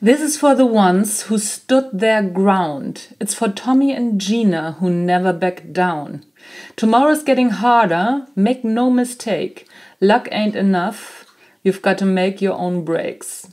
This is for the ones who stood their ground. It's for Tommy and Gina who never backed down. Tomorrow's getting harder, make no mistake. Luck ain't enough, you've got to make your own breaks.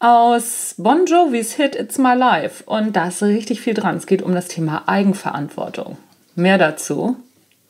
Aus Bon Jovis Hit It's My Life. Und da ist richtig viel dran. Es geht um das Thema Eigenverantwortung. Mehr dazu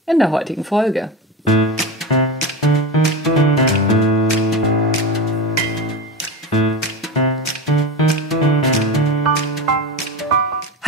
in der heutigen Folge.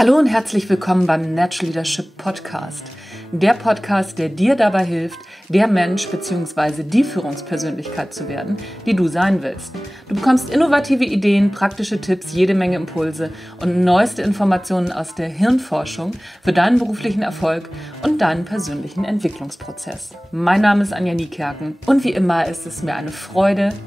Hallo und herzlich willkommen beim Natural Leadership Podcast. Der Podcast, der dir dabei hilft, der Mensch bzw. die Führungspersönlichkeit zu werden, die du sein willst. Du bekommst innovative Ideen, praktische Tipps, jede Menge Impulse und neueste Informationen aus der Hirnforschung für deinen beruflichen Erfolg und deinen persönlichen Entwicklungsprozess. Mein Name ist Anja Niekerken und wie immer ist es mir eine Freude,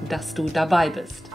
dass du dabei bist.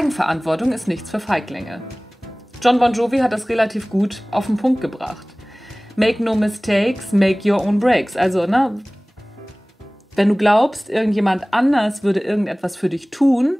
Eigenverantwortung ist nichts für Feiglinge. John Bon Jovi hat das relativ gut auf den Punkt gebracht. Make no mistakes, make your own breaks. Also, ne, wenn du glaubst, irgendjemand anders würde irgendetwas für dich tun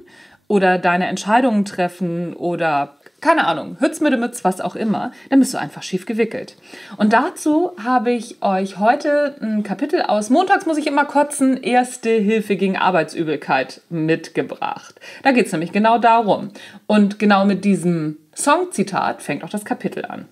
oder deine Entscheidungen treffen oder keine Ahnung, Hütz mit dem Mütz, was auch immer, dann bist du einfach schief gewickelt. Und dazu habe ich euch heute ein Kapitel aus Montags muss ich immer kotzen, Erste Hilfe gegen Arbeitsübelkeit mitgebracht. Da geht es nämlich genau darum. Und genau mit diesem Songzitat fängt auch das Kapitel an.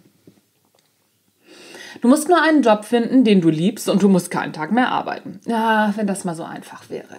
Du musst nur einen Job finden, den du liebst und du musst keinen Tag mehr arbeiten. Ja, wenn das mal so einfach wäre.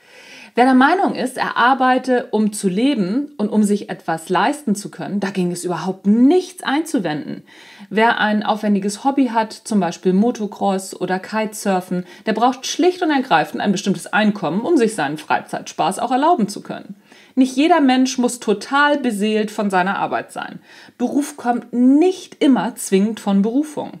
Wer der Meinung ist, er arbeite, um zu leben und um sich etwas leisten zu können, da ging es überhaupt nichts einzuwenden. Wer ein aufwendiges Hobby hat, zum Beispiel Motocross oder Kitesurfen, der braucht schlicht und ergreifend ein bestimmtes Einkommen, um sich seinen Freizeitspaß auch erlauben zu können. Nicht jeder Mensch muss total beseelt von seiner Arbeit sein. Beruf kommt nicht immer zwingend von Berufung.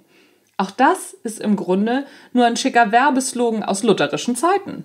Auch das ist im Grunde nur ein schicker Werbeslogan aus lutherischen Zeiten.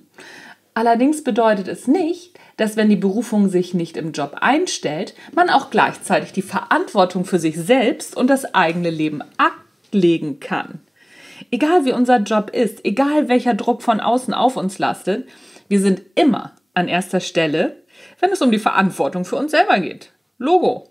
Allerdings bedeutet es nicht, dass wenn die Berufung sich nicht im Job einstellt, man auch gleichzeitig die Verantwortung für sich selbst und das eigene Leben ablegen kann. Egal wie unser Job ist, egal welcher Druck von außen auf uns lastet, wir sind immer an erster Stelle, wenn es um die Verantwortung für uns selber geht. Logo.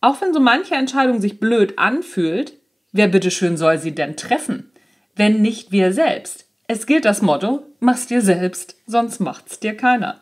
Auch wenn so manche Entscheidung sich blöd anfühlt, wer bitteschön soll sie denn treffen? Wenn nicht wir selbst. Es gilt das Motto, mach's dir selbst, sonst macht's dir keiner.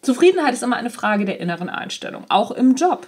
Zufriedenheit ist immer eine Frage der inneren Einstellung, auch im Job.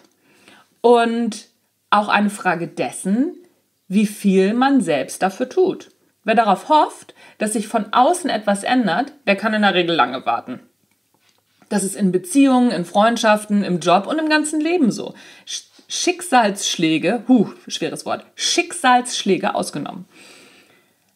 Und auch eine Frage dessen, wie viel man selbst dafür tut. Wer darauf hofft, dass sich von außen etwas ändert, der kann in der Regel lange warten. Das ist in Beziehungen, in Freundschaften, im Job und im ganzen Leben so. Schicksalsschläge, huh, schweres Wort, Schicksalsschläge ausgenommen.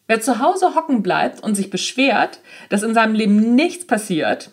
Wer zu Hause hocken bleibt und sich beschwert, dass in seinem Leben nichts passiert,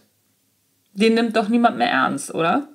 den nimmt doch niemand mehr ernst, oder?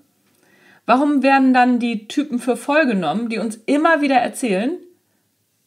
Warum werden dann die Typen für voll genommen, die uns immer wieder erzählen,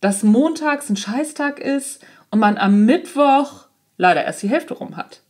dass montags ein Scheißtag ist und man am Mittwoch leider erst die Hälfte rum hat?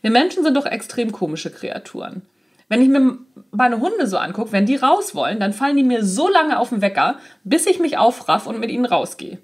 Wir Menschen sind doch extrem komische Kreaturen. Wenn ich mir meine Hunde so angucke, wenn die raus wollen, dann fallen die mir so lange auf den Wecker, bis ich mich aufraff und mit ihnen rausgehe.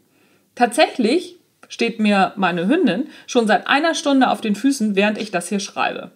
Tatsächlich steht mir meine Hündin schon seit einer Stunde auf den Füßen, während ich das hier schreibe.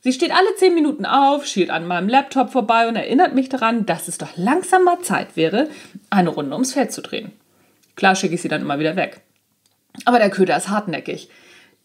Sie steht alle zehn Minuten auf, schielt an meinem Laptop vorbei und erinnert mich daran, dass es doch langsam mal Zeit wäre, eine Runde ums Feld zu drehen. Klar schicke ich sie dann immer wieder weg. Aber der Köder ist hartnäckig.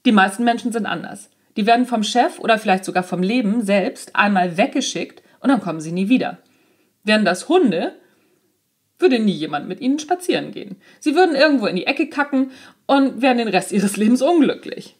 Die meisten Menschen sind anders. Die werden vom Chef oder vielleicht sogar vom Leben selbst einmal weggeschickt und dann kommen sie nie wieder. Während das Hunde würde nie jemand mit ihnen spazieren gehen. Sie würden irgendwo in die Ecke kacken und wären den Rest ihres Lebens unglücklich.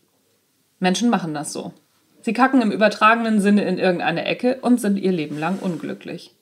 Menschen machen das so. Sie kacken im übertragenen Sinne in irgendeine Ecke und sind ihr Leben lang unglücklich.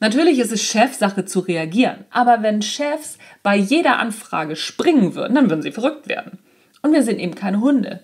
Natürlich ist es Chefsache zu reagieren, aber wenn Chefs bei jeder Anfrage springen würden, dann würden sie verrückt werden. Und wir sind eben keine Hunde.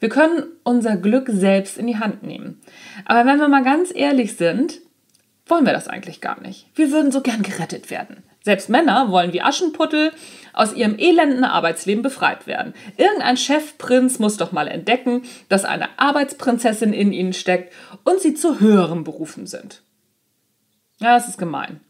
Wir können unser Glück selbst in die Hand nehmen. Aber wenn wir mal ganz ehrlich sind, wollen wir das eigentlich gar nicht. Wir würden so gern gerettet werden. Selbst Männer wollen wie Aschenputtel aus ihrem elenden Arbeitsleben befreit werden. Irgendein Chefprinz muss doch mal entdecken, dass eine Arbeitsprinzessin in ihnen steckt und sie zu höherem berufen sind. Ja, es ist gemein.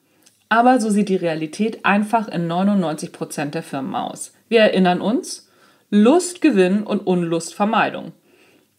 Aber so sieht die Realität einfach in 99 Prozent der Firmen aus. Wir erinnern uns, Lustgewinn und Unlustvermeidung.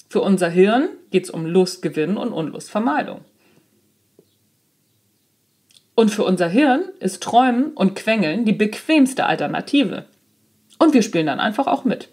Für unser Hirn geht es um Lustgewinn und Unlustvermeidung. Und für unser Hirn ist Träumen und Quengeln die bequemste Alternative. Und wir spielen dann einfach auch mit.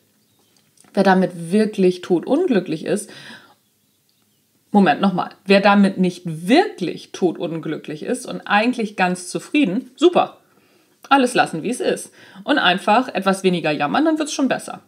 Wer damit wirklich totunglücklich ist, Moment nochmal, wer damit nicht wirklich totunglücklich ist und eigentlich ganz zufrieden, super. Alles lassen, wie es ist. Und einfach etwas weniger jammern, dann wird es schon besser.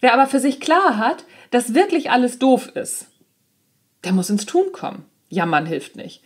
Wer aber für sich klar hat, dass wirklich alles doof ist, der muss ins Tun kommen. Jammern hilft nicht.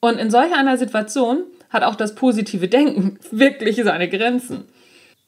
Und in solch einer Situation hat auch das positive Denken wirklich seine Grenzen.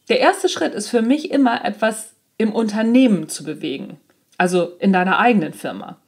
Der erste Schritt ist für mich immer etwas im Unternehmen zu bewegen, also in deiner eigenen Firma.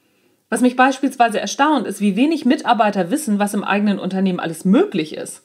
Was mich beispielsweise erstaunt, ist, wie wenig Mitarbeiter wissen, was im eigenen Unternehmen alles möglich ist.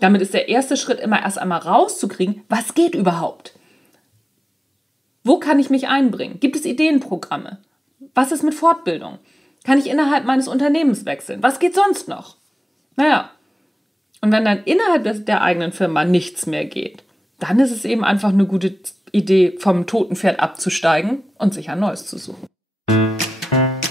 Damit ist der erste Schritt immer erst einmal rauszukriegen, was geht überhaupt. Wo kann ich mich einbringen? Gibt es Ideenprogramme? Was ist mit Fortbildung? Kann ich innerhalb meines Unternehmens wechseln? Was geht sonst noch? Naja, und wenn dann innerhalb der eigenen Firma nichts mehr geht, dann ist es eben einfach eine gute Idee, vom toten Pferd abzusteigen und sich ein neues zu suchen.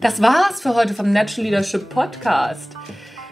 Das war's für heute vom Natural Leadership Podcast.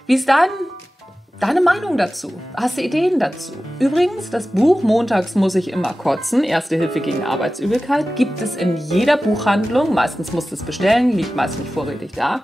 Wie ist dein deine Meinung dazu? Hast du Ideen dazu? Übrigens, das Buch Montags muss ich immer kotzen, Erste Hilfe gegen Arbeitsübelkeit, gibt es in jeder Buchhandlung. Meistens musst du es bestellen, liegt meist nicht vorrätig da.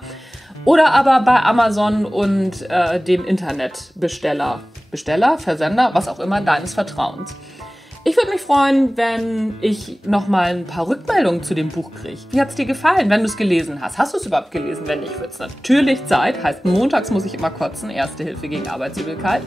Oder aber bei Amazon und äh, dem Internetbesteller, Besteller, Versender, was auch immer, deines Vertrauens. Freuen, wenn ich nochmal ein paar Rückmeldungen zu dem Buch kriege. Wie hat es dir gefallen, wenn du es gelesen hast? Hast du es überhaupt gelesen? Wenn nicht, wird es natürlich Zeit. Heißt, montags muss ich immer kotzen. Erste Hilfe gegen Arbeitsübelkeit.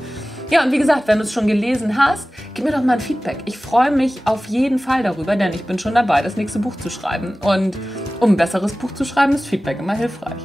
Ja, und wie gesagt, wenn du es schon gelesen hast, gib mir doch mal ein Feedback. Ich freue mich auf jeden Fall darüber, denn ich bin schon dabei, das nächste Buch zu schreiben. Und um ein besseres Buch zu schreiben, ist Feedback immer hilfreich.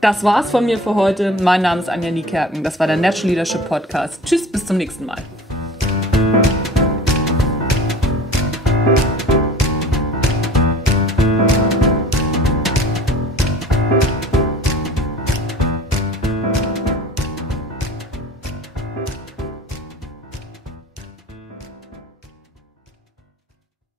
Das war's von mir für heute. Mein Name ist Anja Niekerken. Das war der Natural Leadership Podcast. Tschüss, bis zum nächsten Mal.